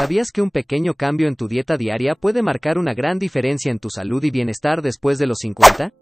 ¿Sabías que un pequeño cambio en tu dieta diaria puede marcar una gran diferencia en tu salud y bienestar después de los 50?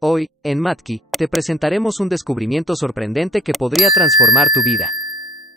Hoy, en Matki, te presentaremos un descubrimiento sorprendente que podría transformar tu vida.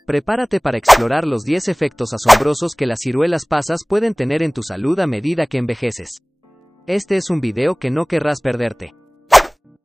Prepárate para explorar los 10 efectos asombrosos que las ciruelas pasas pueden tener en tu salud a medida que envejeces. Este es un video que no querrás perderte.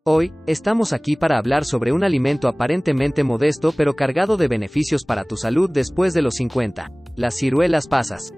Hoy, estamos aquí para hablar sobre un alimento aparentemente modesto pero cargado de beneficios para tu salud después de los 50, las ciruelas pasas.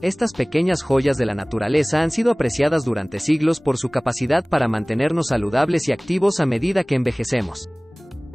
Estas pequeñas joyas de la naturaleza han sido apreciadas durante siglos por su capacidad para mantenernos saludables y activos a medida que envejecemos.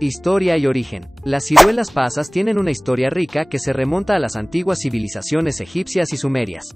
Historia y origen. Las ciruelas pasas tienen una historia rica que se remonta a las antiguas civilizaciones egipcias y sumerias.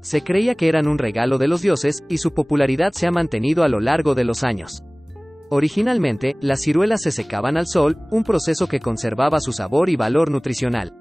Se creía que eran un regalo de los dioses, y su popularidad se ha mantenido a lo largo de los años. Originalmente, las ciruelas se secaban al sol, un proceso que conservaba su sabor y valor nutricional.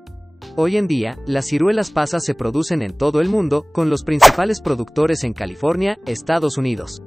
Hoy en día, las ciruelas pasas se producen en todo el mundo, con los principales productores en California, Estados Unidos.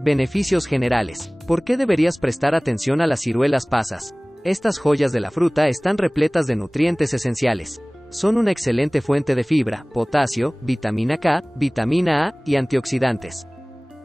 Beneficios generales. ¿Por qué deberías prestar atención a las ciruelas pasas? Estas joyas de la fruta están repletas de nutrientes esenciales. Son una excelente fuente de fibra, potasio, vitamina K, vitamina A y antioxidantes.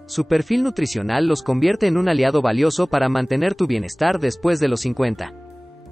Su perfil nutricional los convierte en un aliado valioso para mantener tu bienestar después de los 50.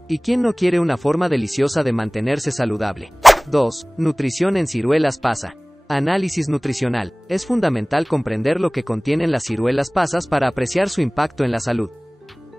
¿Y quién no quiere una forma deliciosa de mantenerse saludable? 2. Nutrición en ciruelas pasa. Análisis nutricional. Es fundamental comprender lo que contienen las ciruelas pasas para apreciar su impacto en la salud.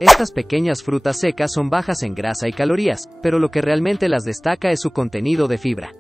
Estas pequeñas frutas secas son bajas en grasa y calorías, pero lo que realmente las destaca es su contenido de fibra.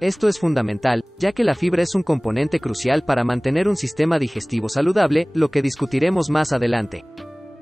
Esto es fundamental, ya que la fibra es un componente crucial para mantener un sistema digestivo saludable, lo que discutiremos más adelante.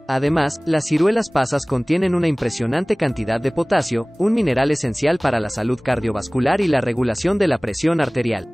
Además, las ciruelas pasas contienen una impresionante cantidad de potasio, un mineral esencial para la salud cardiovascular y la regulación de la presión arterial.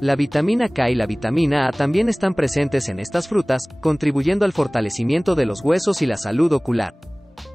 La vitamina K y la vitamina A también están presentes en estas frutas, contribuyendo al fortalecimiento de los huesos y la salud ocular.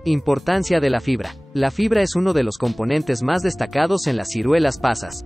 Importancia de la fibra. La fibra es uno de los componentes más destacados en las ciruelas pasas.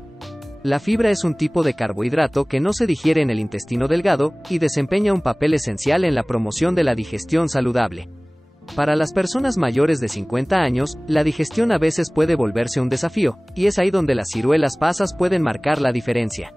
La fibra es un tipo de carbohidrato que no se digiere en el intestino delgado, y desempeña un papel esencial en la promoción de la digestión saludable. Para las personas mayores de 50 años, la digestión a veces puede volverse un desafío, y es ahí donde las ciruelas pasas pueden marcar la diferencia.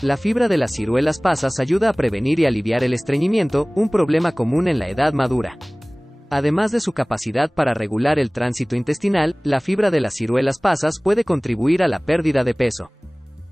La fibra de las ciruelas pasas ayuda a prevenir y aliviar el estreñimiento, un problema común en la edad madura. Además de su capacidad para regular el tránsito intestinal, la fibra de las ciruelas pasas puede contribuir a la pérdida de peso.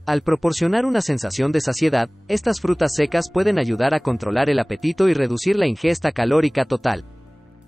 Al proporcionar una sensación de saciedad, estas frutas secas pueden ayudar a controlar el apetito y reducir la ingesta calórica total.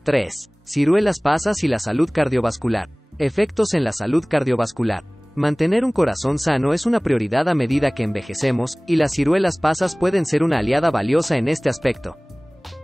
3. Ciruelas pasas y la salud cardiovascular. Efectos en la salud cardiovascular. Mantener un corazón sano es una prioridad a medida que envejecemos, y las ciruelas pasas pueden ser una aliada valiosa en este aspecto.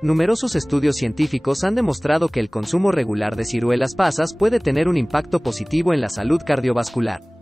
Numerosos estudios científicos han demostrado que el consumo regular de ciruelas pasas puede tener un impacto positivo en la salud cardiovascular.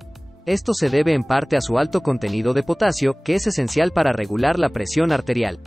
Esto se debe en parte a su alto contenido de potasio, que es esencial para regular la presión arterial.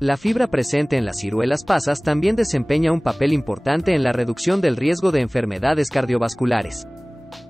La fibra presente en las ciruelas pasas también desempeña un papel importante en la reducción del riesgo de enfermedades cardiovasculares.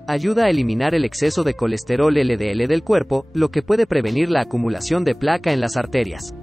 Ayuda a eliminar el exceso de colesterol LDL del cuerpo, lo que puede prevenir la acumulación de placa en las arterias.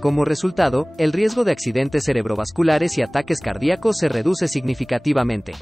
Como resultado, el riesgo de accidentes cerebrovasculares y ataques cardíacos se reduce significativamente.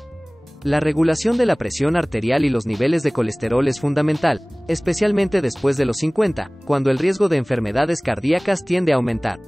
La regulación de la presión arterial y los niveles de colesterol es fundamental, especialmente después de los 50, cuando el riesgo de enfermedades cardíacas tiende a aumentar.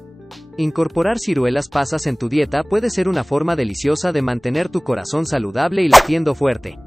Incorporar ciruelas pasas en tu dieta puede ser una forma deliciosa de mantener tu corazón saludable y latiendo fuerte.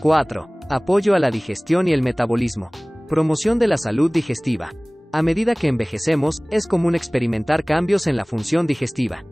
4. Apoyo a la digestión y el metabolismo. Promoción de la salud digestiva. A medida que envejecemos, es común experimentar cambios en la función digestiva.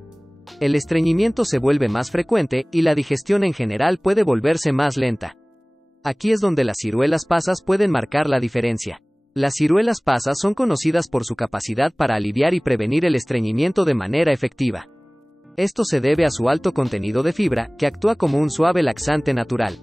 El estreñimiento se vuelve más frecuente, y la digestión en general puede volverse más lenta. Aquí es donde las ciruelas pasas pueden marcar la diferencia. Las ciruelas pasas son conocidas por su capacidad para aliviar y prevenir el estreñimiento de manera efectiva. Esto se debe a su alto contenido de fibra, que actúa como un suave laxante natural.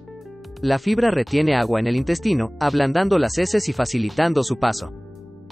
La fibra retiene agua en el intestino, ablandando las heces y facilitando su paso.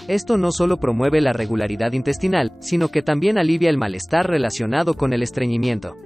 Esto no solo promueve la regularidad intestinal, sino que también alivia el malestar relacionado con el estreñimiento.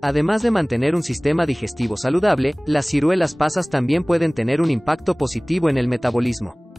Además de mantener un sistema digestivo saludable, las ciruelas pasas también pueden tener un impacto positivo en el metabolismo.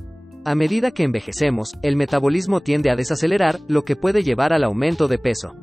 A medida que envejecemos, el metabolismo tiende a desacelerar, lo que puede llevar al aumento de peso.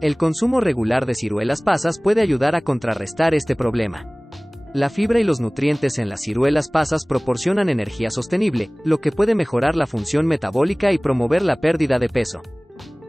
El consumo regular de ciruelas pasas puede ayudar a contrarrestar este problema. La fibra y los nutrientes en las ciruelas pasas proporcionan energía sostenible, lo que puede mejorar la función metabólica y promover la pérdida de peso.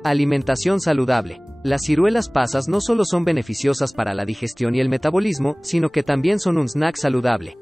Alimentación saludable. Las ciruelas pasas no solo son beneficiosas para la digestión y el metabolismo, sino que también son un snack saludable.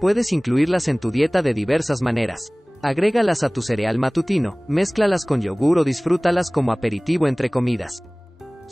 Puedes incluirlas en tu dieta de diversas maneras. Agrégalas a tu cereal matutino, mézclalas con yogur o disfrútalas como aperitivo entre comidas.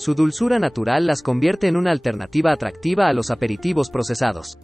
Su dulzura natural las convierte en una alternativa atractiva a los aperitivos procesados.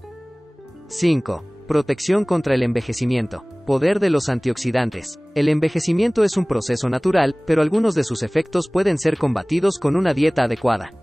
5. Protección contra el envejecimiento. Poder de los antioxidantes. El envejecimiento es un proceso natural, pero algunos de sus efectos pueden ser combatidos con una dieta adecuada.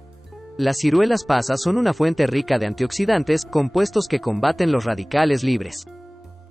Las ciruelas pasas son una fuente rica de antioxidantes, compuestos que combaten los radicales libres.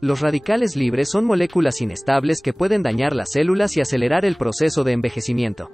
Los radicales libres son moléculas inestables que pueden dañar las células y acelerar el proceso de envejecimiento.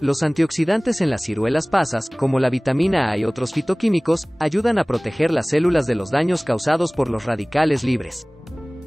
Los antioxidantes en las ciruelas pasas, como la vitamina A y otros fitoquímicos, ayudan a proteger las células de los daños causados por los radicales libres.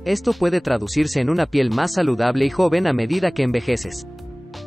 Esto puede traducirse en una piel más saludable y joven a medida que envejeces.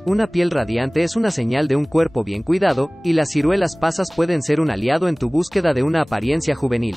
Una piel radiante es una señal de un cuerpo bien cuidado, y las ciruelas pasas pueden ser un aliado en tu búsqueda de una apariencia juvenil.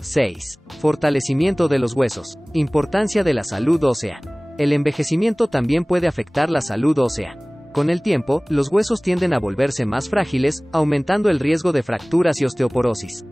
6. Fortalecimiento de los huesos. Importancia de la salud ósea. El envejecimiento también puede afectar la salud ósea. Con el tiempo, los huesos tienden a volverse más frágiles, aumentando el riesgo de fracturas y osteoporosis.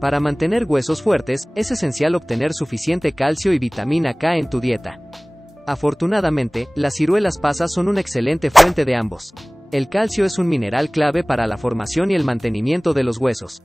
Para mantener huesos fuertes, es esencial obtener suficiente calcio y vitamina K en tu dieta. Afortunadamente, las ciruelas pasas son una excelente fuente de ambos. El calcio es un mineral clave para la formación y el mantenimiento de los huesos.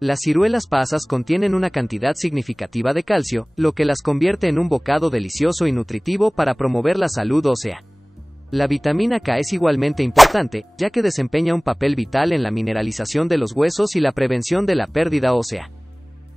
Las ciruelas pasas contienen una cantidad significativa de calcio, lo que las convierte en un bocado delicioso y nutritivo para promover la salud ósea. La vitamina K es igualmente importante, ya que desempeña un papel vital en la mineralización de los huesos y la prevención de la pérdida ósea.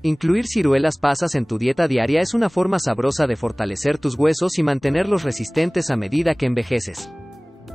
Incluir ciruelas pasas en tu dieta diaria es una forma sabrosa de fortalecer tus huesos y mantenerlos resistentes a medida que envejeces.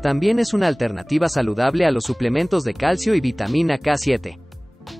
También es una alternativa saludable a los suplementos de calcio y vitamina K7.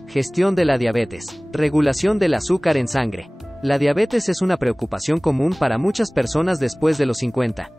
Gestión de la diabetes. Regulación del azúcar en sangre. La diabetes es una preocupación común para muchas personas después de los 50.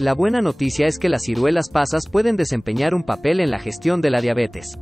La buena noticia es que las ciruelas pasas pueden desempeñar un papel en la gestión de la diabetes.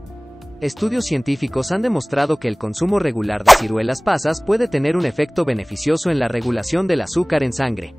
Estudios científicos han demostrado que el consumo regular de ciruelas pasas puede tener un efecto beneficioso en la regulación del azúcar en sangre.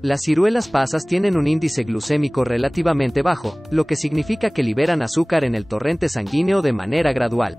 Las ciruelas pasas tienen un índice glucémico relativamente bajo, lo que significa que liberan azúcar en el torrente sanguíneo de manera gradual.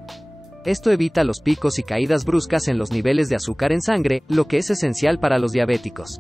Esto evita los picos y caídas bruscas en los niveles de azúcar en sangre, lo que es esencial para los diabéticos.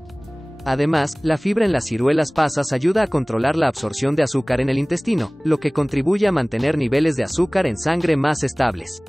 Además, la fibra en las ciruelas pasas ayuda a controlar la absorción de azúcar en el intestino, lo que contribuye a mantener niveles de azúcar en sangre más estables.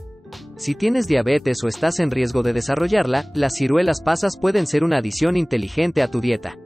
Si tienes diabetes o estás en riesgo de desarrollarla, las ciruelas pasas pueden ser una adición inteligente a tu dieta.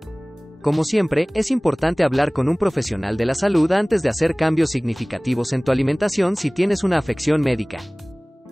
Como siempre, es importante hablar con un profesional de la salud antes de hacer cambios significativos en tu alimentación si tienes una afección médica.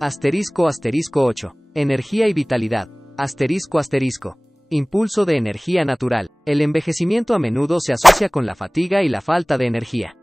Asterisco asterisco 8. Energía y vitalidad. Asterisco asterisco. Impulso de energía natural. El envejecimiento a menudo se asocia con la fatiga y la falta de energía.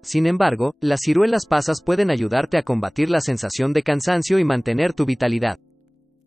Sin embargo, las ciruelas pasas pueden ayudarte a combatir la sensación de cansancio y mantener tu vitalidad.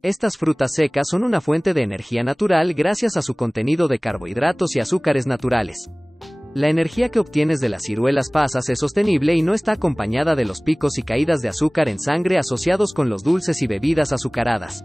Estas frutas secas son una fuente de energía natural gracias a su contenido de carbohidratos y azúcares naturales. La energía que obtienes de las ciruelas pasas es sostenible y no está acompañada de los picos y caídas de azúcar en sangre asociados con los dulces y bebidas azucaradas.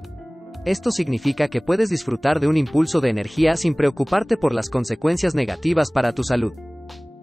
Esto significa que puedes disfrutar de un impulso de energía sin preocuparte por las consecuencias negativas para tu salud.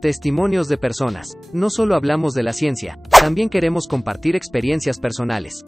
Testimonios de personas. No solo hablamos de la ciencia, también queremos compartir experiencias personales.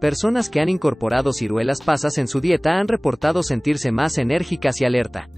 Personas que han incorporado ciruelas pasas en su dieta han reportado sentirse más enérgicas y alerta.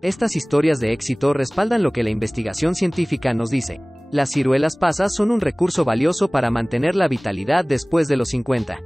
Estas historias de éxito respaldan lo que la investigación científica nos dice. Las ciruelas pasas son un recurso valioso para mantener la vitalidad después de los 50.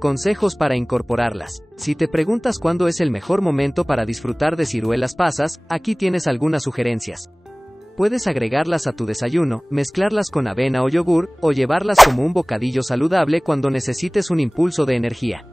Consejos para incorporarlas. Si te preguntas cuándo es el mejor momento para disfrutar de ciruelas pasas, aquí tienes algunas sugerencias. Puedes agregarlas a tu desayuno, mezclarlas con avena o yogur, o llevarlas como un bocadillo saludable cuando necesites un impulso de energía.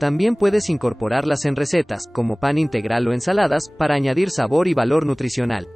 También puedes incorporarlas en recetas, como pan integral o ensaladas, para añadir sabor y valor nutricional.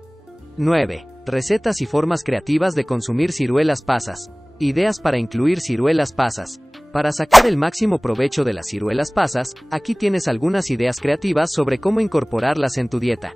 9. Recetas y formas creativas de consumir ciruelas pasas. Ideas para incluir ciruelas pasas. Para sacar el máximo provecho de las ciruelas pasas, aquí tienes algunas ideas creativas sobre cómo incorporarlas en tu dieta.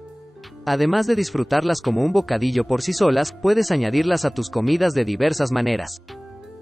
Además de disfrutarlas como un bocadillo por sí solas, puedes añadirlas a tus comidas de diversas maneras.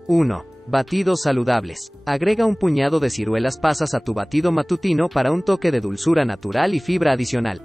1. Batidos saludables. Agrega un puñado de ciruelas pasas a tu batido matutino para un toque de dulzura natural y fibra adicional.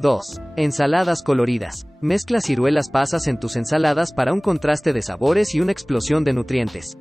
2. Ensaladas coloridas. Mezcla ciruelas pasas en tus ensaladas para un contraste de sabores y una explosión de nutrientes.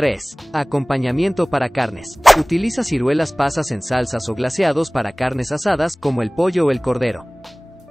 3. Acompañamiento para carnes. Utiliza ciruelas pasas en salsas o glaseados para carnes asadas como el pollo o el cordero.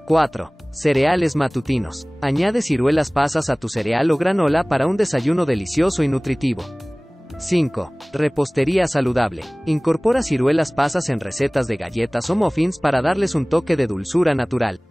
4. Cereales matutinos. Añade ciruelas pasas a tu cereal o granola para un desayuno delicioso y nutritivo. 5. Repostería saludable. Incorpora ciruelas pasas en recetas de galletas o muffins para darles un toque de dulzura natural.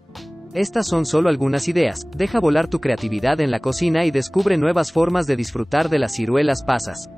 Estas son solo algunas ideas, deja volar tu creatividad en la cocina y descubre nuevas formas de disfrutar de las ciruelas pasas.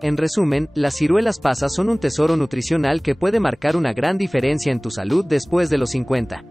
En resumen, las ciruelas pasas son un tesoro nutricional que puede marcar una gran diferencia en tu salud después de los 50.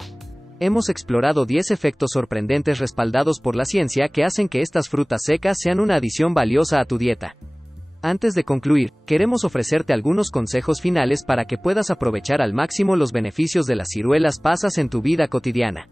Hemos explorado 10 efectos sorprendentes respaldados por la ciencia que hacen que estas frutas secas sean una adición valiosa a tu dieta. Antes de concluir, queremos ofrecerte algunos consejos finales para que puedas aprovechar al máximo los beneficios de las ciruelas pasas en tu vida cotidiana.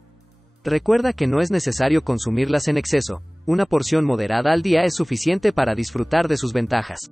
Recuerda que no es necesario consumirlas en exceso, una porción moderada al día es suficiente para disfrutar de sus ventajas.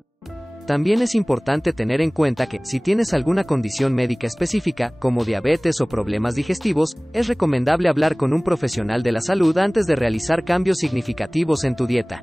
También es importante tener en cuenta que, si tienes alguna condición médica específica, como diabetes o problemas digestivos, es recomendable hablar con un profesional de la salud antes de realizar cambios significativos en tu dieta.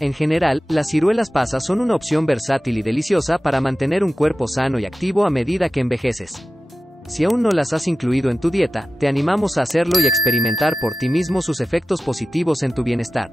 En general, las ciruelas pasas son una opción versátil y deliciosa para mantener un cuerpo sano y activo a medida que envejeces. Si aún no las has incluido en tu dieta, te animamos a hacerlo y experimentar por ti mismo sus efectos positivos en tu bienestar.